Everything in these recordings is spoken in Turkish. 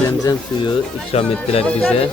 zemzem suyu ikram ettiler bize.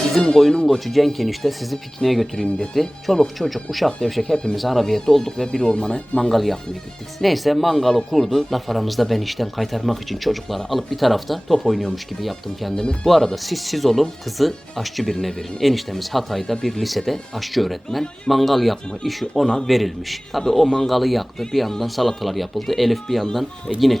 Bizim koyunun koçu Cenk enişte sizi pikniğe götüreyim dedi. Çoluk çocuk, uşak devşek hepimiz arabaya dolduk ve bir ormana mangal yakmaya gittik. Neyse mangalı kurdu. Laf aramızda ben işten kaytarmak için çocuklara alıp bir tarafta top oynuyormuş gibi yaptım kendimi. Bu arada siz siz olun kızı aşçı birine verin. Eniştemiz Hatay'da bir lisede aşçı öğretmen. Mangal yakma işi ona verilmiş. Tabi o mangalı yaktı. Bir yandan salatalar yapıldı. Elif bir yandan e, yine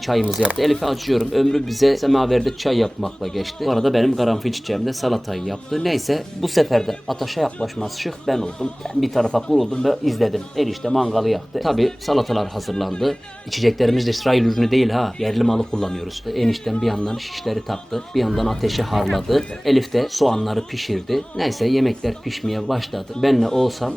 çayımızı yaptı. Elif'e acıyorum. Ömrü bize semaverde çay yapmakla geçti. Bu arada benim karanfil çiçeğim de salatayı yaptı. Neyse bu sefer de ataşa yaklaşmaz şık ben oldum. Ben bir tarafa kuruldum ve izledim. Enişte mangalı yaktı. Tabi salatalar hazırlandı. İçeceklerimiz de İsrail ürünü değil ha. Yerli malı kullanıyoruz. Enişten bir yandan şişleri taktı. Bir yandan ateşi harladı. Elif de soğanları pişirdi. Neyse yemekler pişmeye başladı. Ben ne olsam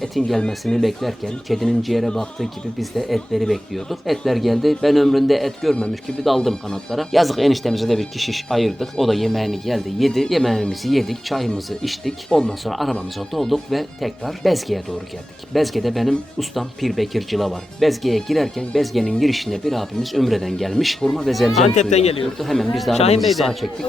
etin gelmesini beklerken kedinin ciğere baktığı gibi biz de etleri bekliyorduk. Etler geldi. Ben ömründe et görmemiş gibi daldım kanatlara. Yazık eniştemize de bir kişiş ayırdık. O da yemeğini geldi yedi. Yemeğimizi yedik. Çayımızı içtik. Ondan sonra arabamıza dolduk ve tekrar Bezge'ye doğru geldik. Bezge'de benim ustam Pir Bekir Cıla var. Bezge'ye girerken Bezge'nin girişinde bir abimiz Ümre'den gelmiş. Hurma ve zemzem Antep'ten suyu geliyor. yapıyordu. Hemen biz de arabamızı sağa çektik.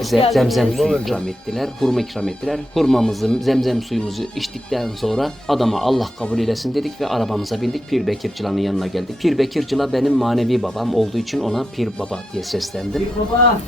Bize zemzem suyu ikram ettiler. Hurma ikram ettiler. Hurmamızı, zemzem suyumuzu içtikten sonra adama Allah kabul eylesin dedik ve arabamıza bindik. Pir Bekir Cıla'nın yanına geldik. Pir Bekir Cıla benim manevi babam olduğu için ona Pir Baba diye seslendim. Pir Baba.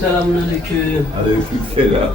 Selamünaleyküm. Aleykümselam.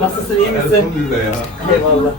Nasılsın iyi misin? Elhamdülillah ya. Eyvallah.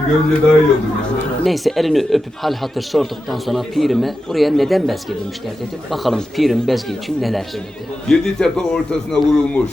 Bir görünce daha iyi oldum ya. Neyse elini öpüp hal hatır sorduktan sonra pirime buraya neden bezge demişler dedim. Bakalım pirim bezge için neler söyledi. Yedi tepe ortasına vurulmuş.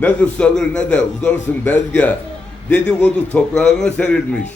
Ne kıssalır ne de uzarsın belge. Dedikodu toprağına serilmiş.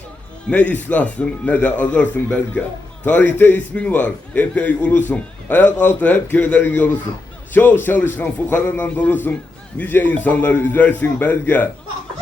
Ne islahsın ne de azarsın belge. Tarihte ismin var, epey ulusun. Ayak altı hep köylerin yolusun. Çok çalışkan fukaradan dolusun. Nice insanları üzersin belge.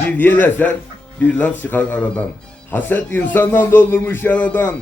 Bir yel eser, bir laf çıkar aradan. Haset insandan doldurmuş yaradan.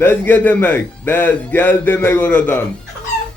Bezge demek, bez gel demek oradan.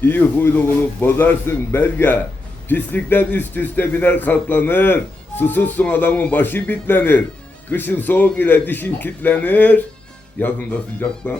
İyi huylu olup bozarsın belge. Pislikler üst üste biner katlanır. Susuzsun adamın başı bitlenir. Kışın soğuk ile dişin kitlenir. Yazında sıcaktan.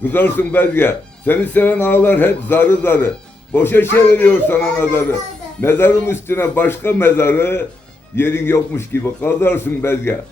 Kızarsın belge. Seni seven ağlar hep zarı zarı. Boşa çeviriyor sana nazarı. Mezarın üstüne başka mezarı. Yerin yokmuş gibi kazarsın belge.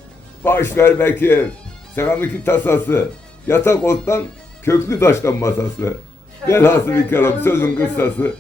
Baş ver Bekir. Selamiki tasası. Yatak ottan, köklü taştan masası. Velhasıl kelam sözün kıssası.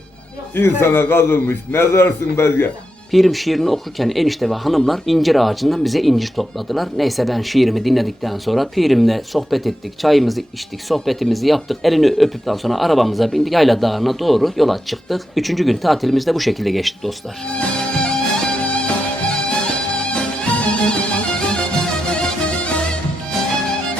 İnsana kazılmış mezarsın belge. Pirim şiirini okurken enişte ve hanımlar incir ağacından bize incir topladılar. Neyse ben şiirimi dinledikten sonra pirimle sohbet ettik, çayımızı içtik, sohbetimizi yaptık. Elini öpüpten sonra arabamıza bindik, yayla dağına doğru yola çıktık. Üçüncü gün tatilimiz de bu şekilde geçti dostlar.